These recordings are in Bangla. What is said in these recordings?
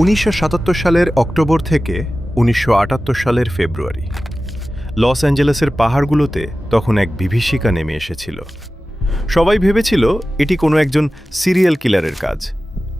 উনিশশো সাতাত্তর সালের অক্টোবর থেকে উনিশশো আটাত্তর সালের ফেব্রুয়ারি। লস অ্যাঞ্জেলেসের পাহাড়গুলোতে তখন এক বিভীষিকা নেমে এসেছিল। সবাই ভেবেছিল এটি কোনো একজন সিরিয়াল কিলারের কাজ,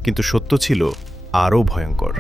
কিন্তু সত্য ছিল আরও ভয়ঙ্কর।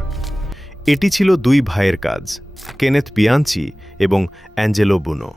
এটি ছিল দুই ভাইয়ের কাজ, কেনেথ পিয়াঞ্চি এবং অ্যাঞ্জেলো বুনো।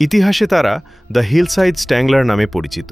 ইতিহাসে তারা দ্য হিলসাইড স্ট্যাংলার নামে পরিচিত।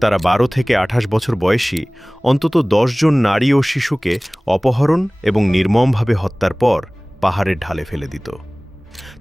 তারা বারো থেকে আঠাশ বছর বয়সী, অন্তত জন নারী ও শিশুকে অপহরণ এবং নির্মমভাবে হত্যার পর পাহাড়ের ঢালে ফেলে দিত।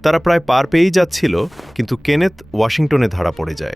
তারা প্রায় পার পেয়েই যাচ্ছিল, কিন্তু কেনেথ ওয়াশিংটনে ধরা পড়ে যায়।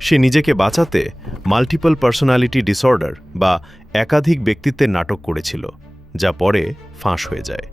সে নিজেকে বাঁচাতে মাল্টিপল পার্সোনালিটি ডিসঅর্ডার বা একাধিক ব্যক্তিত্বের নাটক করেছিল, যা পরে ফাঁস হয়ে যায়।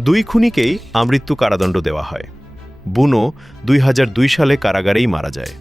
দুই খুনিকেই আমৃত্যু কারাদণ্ড দেওয়া হয়। বুনো দুই হাজার দুই সালে কারাগারেই মারা যায়।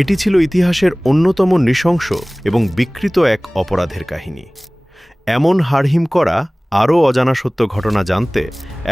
এটি ছিল ইতিহাসের অন্যতম নৃশংস এবং বিকৃত এক অপরাধের কাহিনী। এমন হাড়হিম করা, আরও অজানা সত্য ঘটনা জানতে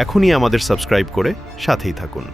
এখনই আমাদের সাবস্ক্রাইব করে সাথেই থাকুন।